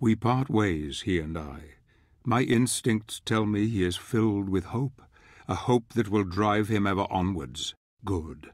We part ways, he and I. My instincts tell me he is filled with hope, a hope that will drive him ever onwards. Good.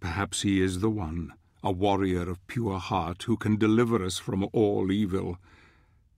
Perhaps he is the one, a warrior of pure heart who can deliver us from all evil.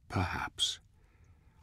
Perhaps.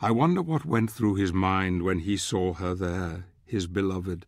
I wonder what went through his mind when he saw her there, his beloved.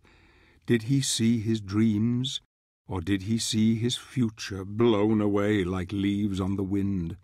Did he see his dreams, or did he see his future blown away like leaves on the wind?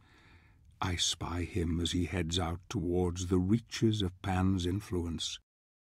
I spy him as he heads out towards the reaches of Pan's influence.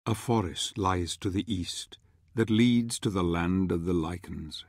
A forest lies to the east that leads to the land of the Lycans.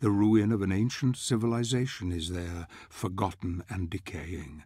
The ruin of an ancient civilization is there, forgotten and decaying.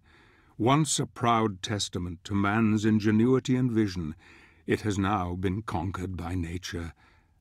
Once a proud testament to man's ingenuity and vision, it has now been conquered by nature,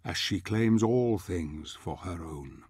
as she claims all things for her own.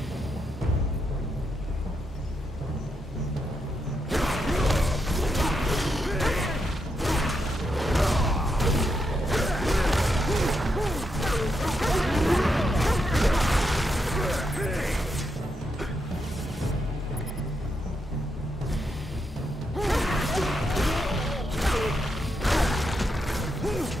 Ugh!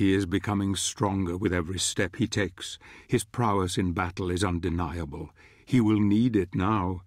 He is becoming stronger with every step he takes. His prowess in battle is undeniable. He will need it now.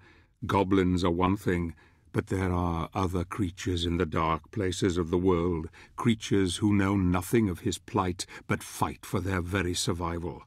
Goblins are one thing, but there are other creatures in the dark places of the world, creatures who know nothing of his plight, but fight for their very survival.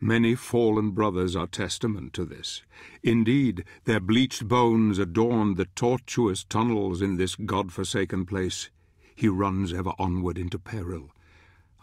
Many fallen brothers are testament to this. Indeed, their bleached bones adorn the tortuous tunnels in this god-forsaken place. He runs ever onward into peril.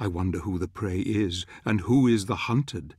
I wonder who the prey is, and who is the hunted.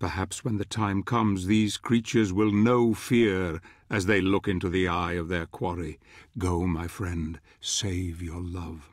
Perhaps when the time comes, these creatures will know fear as they look into the eye of their quarry. Go, my friend, save your love.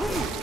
Ooh.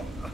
tomorrow.